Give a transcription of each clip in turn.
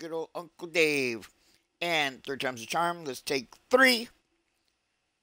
good old Uncle Dave. And third time's a charm. Let's take three.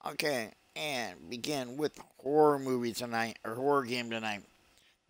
Okay, and begin with horror movie tonight, or horror game tonight.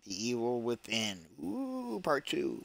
The Evil Within. Ooh, part two.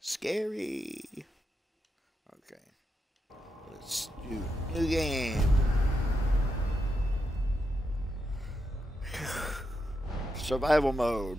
Scary. Okay. Let's do new game. Survival mode.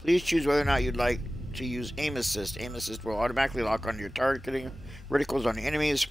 Please choose whether or not you'd like to use aim assist. Aim assist will automatically lock onto your targeting reticles on enemies.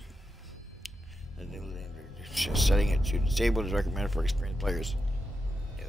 Setting it to disabled is recommended for experienced players. No.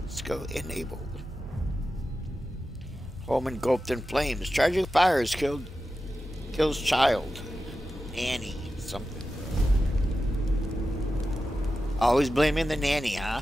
Let's go enabled. Home engulfed in flames. Charging fires killed kills child. Nanny. Something. Always blaming the nanny, huh?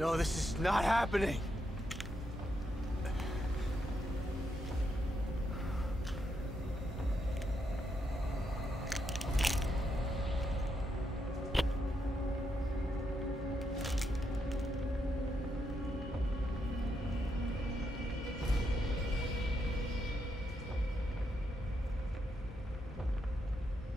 No, this is not happening.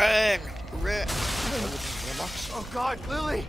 Run! Run! Oh God, Lily!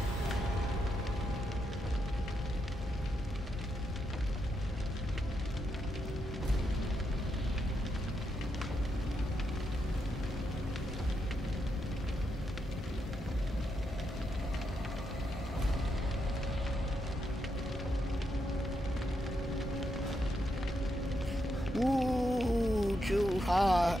Too hot.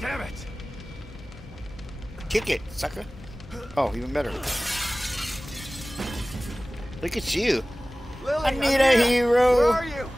Damn it! Kick it, sucker. Oh, even better. Look at you. Lily, I I'm need a here. hero. Where are you?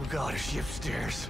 Oh God, is she upstairs?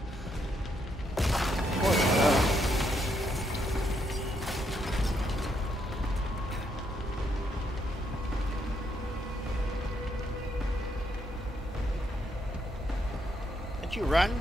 Can't you run?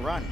How do you run?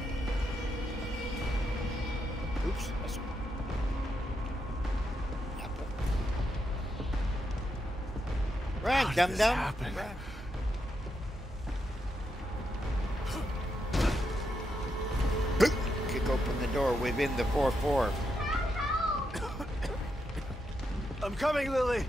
Oops. That's... Apple. Run, How did dum dum. happen? Run. Kick open the door within the 4-4. I'm coming, Lily.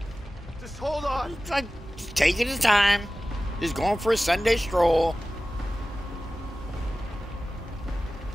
Just hold on. It's like just taking his time. Just going for a Sunday stroll.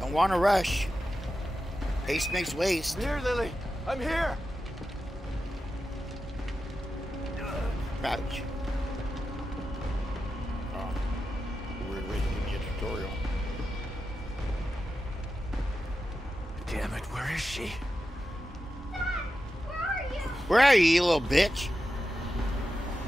Don't want to rush. Haste makes waste. Here, Lily. I'm here. Crouch. Oh, weird way to give me a tutorial. Damn it, where is she? Where are you, you little bitch?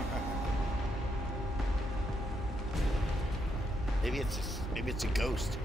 maybe it's a, maybe it's a ghost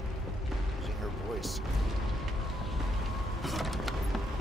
using her.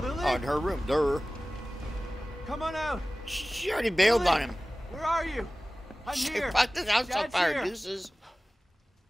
Lily, Oh, in her room. Durr. come on out. She already bailed Lily, on him. Where are you? I'm She here. fucked his house on Dad's fire. here. Deuces.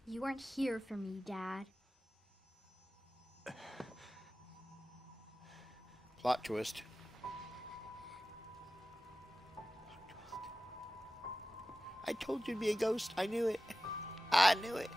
You weren't here for me, Dad. Plot twist. I told you to be a ghost. I knew it. I knew it.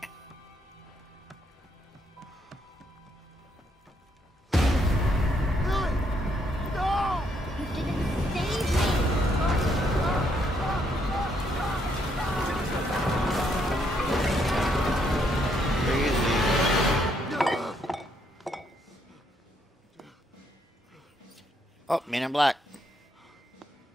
Oh, men in Black.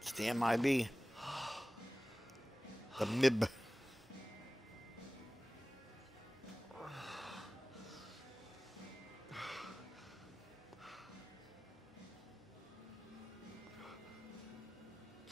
It's the MIB. The MIB.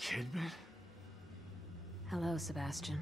Kidman? Hello, Sebastian.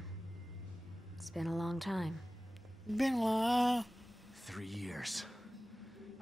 It's been a long time. Been a while.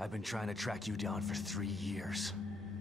I've been trying to track you down for three years.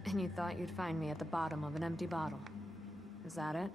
And you thought you'd find me at the bottom of an empty bottle. Is that it?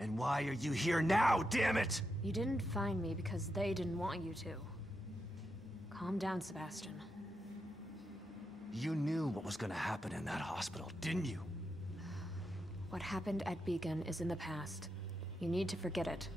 And why are you here now, damn it? You didn't find me because they didn't want you to. Calm down, Sebastian. You knew what was gonna happen in that hospital, didn't you? What happened at Beacon is in the past. You need to forget it.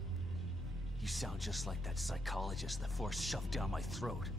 You sound just like that psychologist the Force shoved down my throat.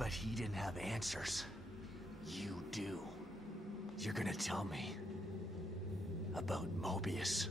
But he didn't have answers. You do. You're gonna tell me about Mobius.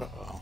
Uh-oh.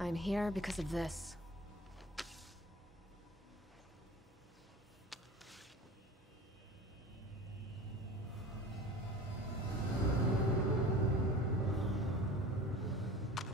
I'm here because of this.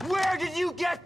Where did you get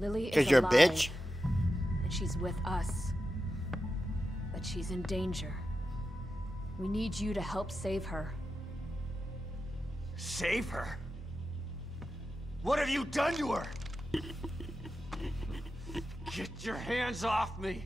Lily is Because you're a bitch? And she's with us. But she's in danger. We need you to help save her. Save her? What have you done to her? Get your hands off me!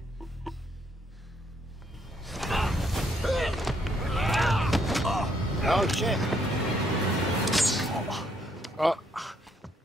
Oh, shit.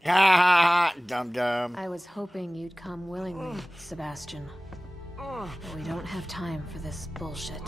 Ha. Dum dum. I was hoping you'd come willingly, Sebastian. But we don't have time for this bullshit.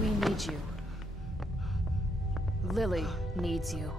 We need you. Lily needs you.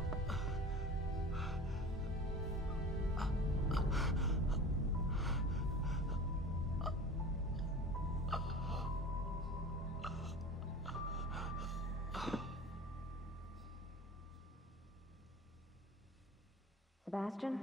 Sebastian?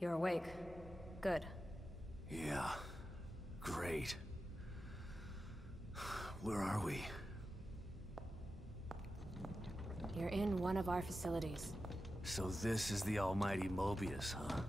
You're awake. Good. Yeah. Great. Where are we? You're in one of our facilities. So this is the almighty Mobius, huh?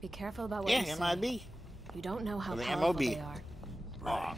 Be careful about what Yeah, you say. MIB. You don't know how Or the powerful MOB. they are. Oh,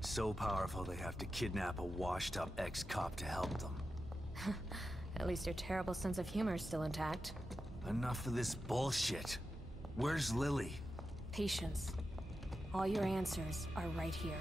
So powerful they have to kidnap a washed-up ex-cop to help them. At least your terrible sense of humor is still intact. Enough of this bullshit. Where's Lily? Patience. All your answers are right here.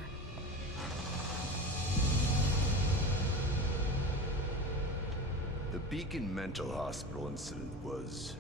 The Beacon Mental Hospital incident was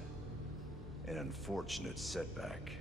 an unfortunate setback.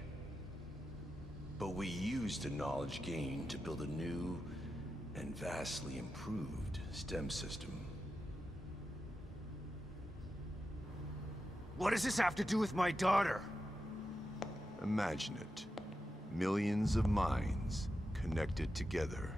But we used the knowledge gained to build a new and vastly improved STEM system. What does this have to do with my daughter? Imagine it. Millions of minds connected together.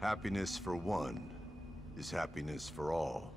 Happiness for one is happiness for all.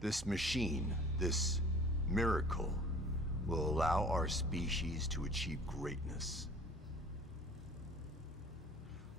This machine, this miracle, will allow our species to achieve greatness.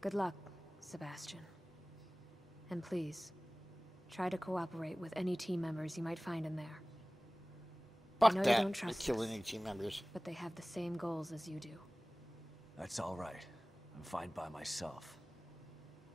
Good luck, Sebastian. And please, try to cooperate with any team members you might find in there. Fuck know you don't I trust kill any team members. But they have the same goals as you do. That's all right. I'm fine by myself.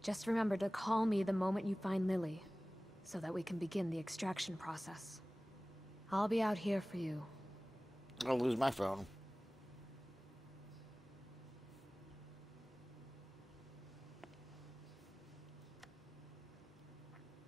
Just remember to call me the moment you find Lily, so that we can begin the extraction process. I'll be out here for you. I'll lose my phone.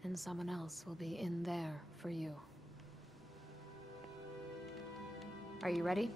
And someone else will be in there for you. Are you ready?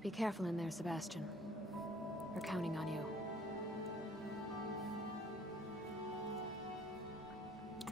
Be careful in there, Sebastian. We're counting on you.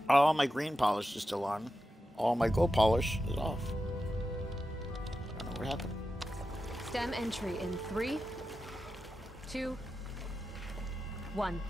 Oh, my green polish is still on. All my gold polish is off. I don't know what happened. STEM entry in three, two, one.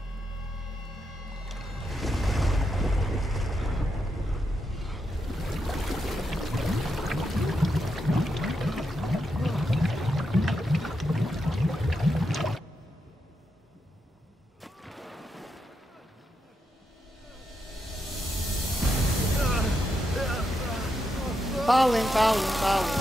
Falling, falling, falling,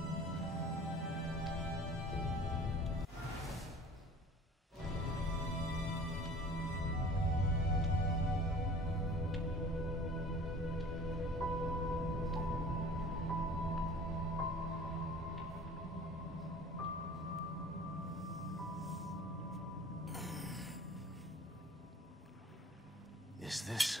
this...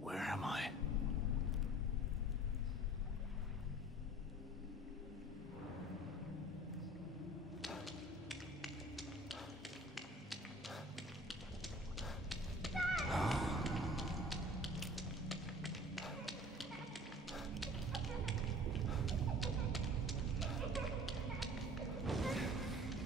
Where am I?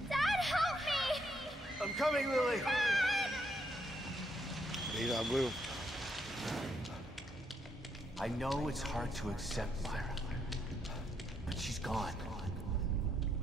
Dad, help me! I'm coming, Lily! These are blue. I know it's hard to accept, Myra. But she's gone.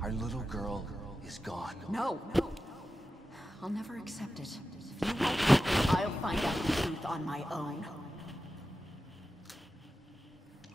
Our little girl is gone. No. No. I'll never accept it. If you won't help me, I'll find out the truth on my own.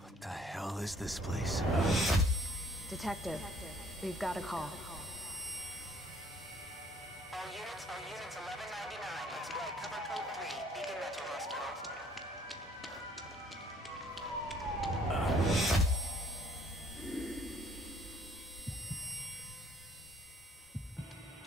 What the hell is this place? Detective, we've got a call. All units, all units 1199. Mental Hospital.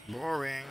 Boring.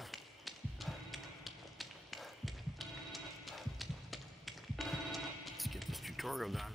Let's get this tutorial tutorial done.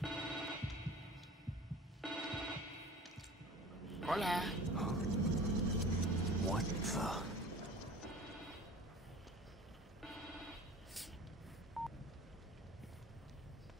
Hola. What the?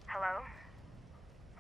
Hello?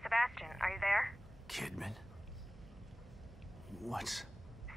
Sebastian, are you there? Kidman? What?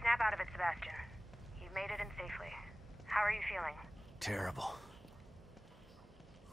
Snap out of it, Sebastian. You've made it in safely. How are you feeling? Terrible.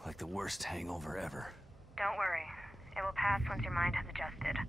Like the worst hangover ever. Don't worry. It will pass once your mind has adjusted.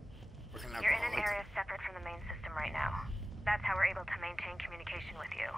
Working You're in an area separate from the main system right now. That's how we're able to maintain communication with you.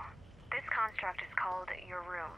This construct is called your room.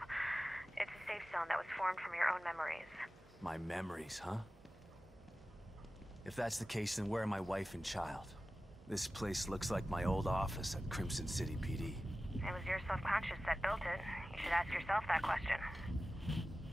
It's a safe zone that was formed from your own memories. My memories, huh? If that's the case, then where are my wife and child? This place looks like my old office at Krimson City PD. It was your subconscious that built it. You should ask yourself that question.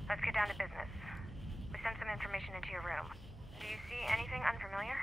Let's get down to business. We sent some information into your room. Do you see anything unfamiliar?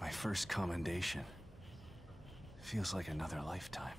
My first commendation. Feels like another lifetime.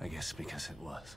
I guess because it was.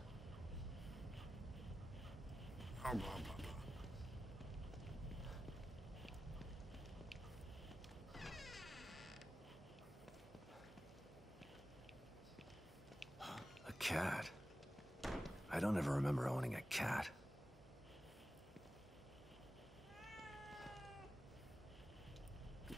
Oh, blah, blah, blah. A cat? I don't ever remember owning a cat.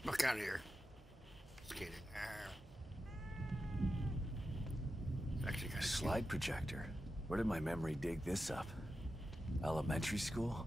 Look out of here. Skating. Ah. Actually, Slide projector. Where did my memory dig this up? Elementary school?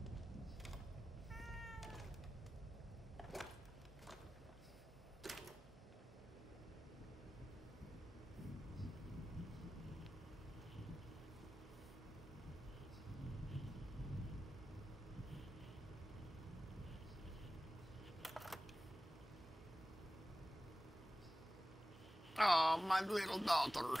Oh, my little daughter.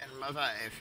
And my wife.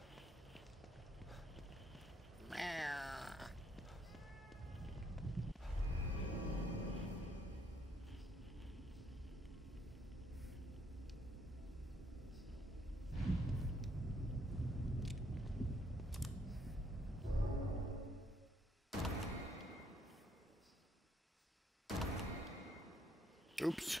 Oops.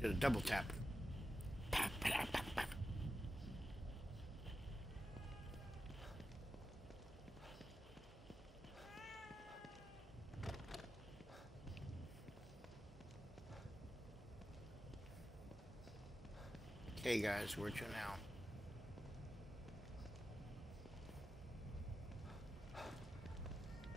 Did a double tap. Okay, guys, where to now?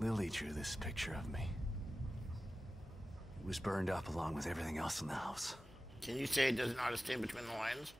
Lily drew this picture of me. It was burned up along with everything else in the house. Can you say it doesn't understand between the lines?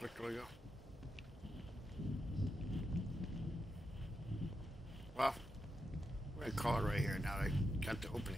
I go? Well, we're gonna call it right here now I got the opening.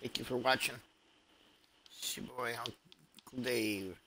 Thank you for watching. It's your boy, Uncle Dave.